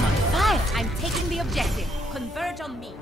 I'm on fire! I'm taking the objective. Converge on me.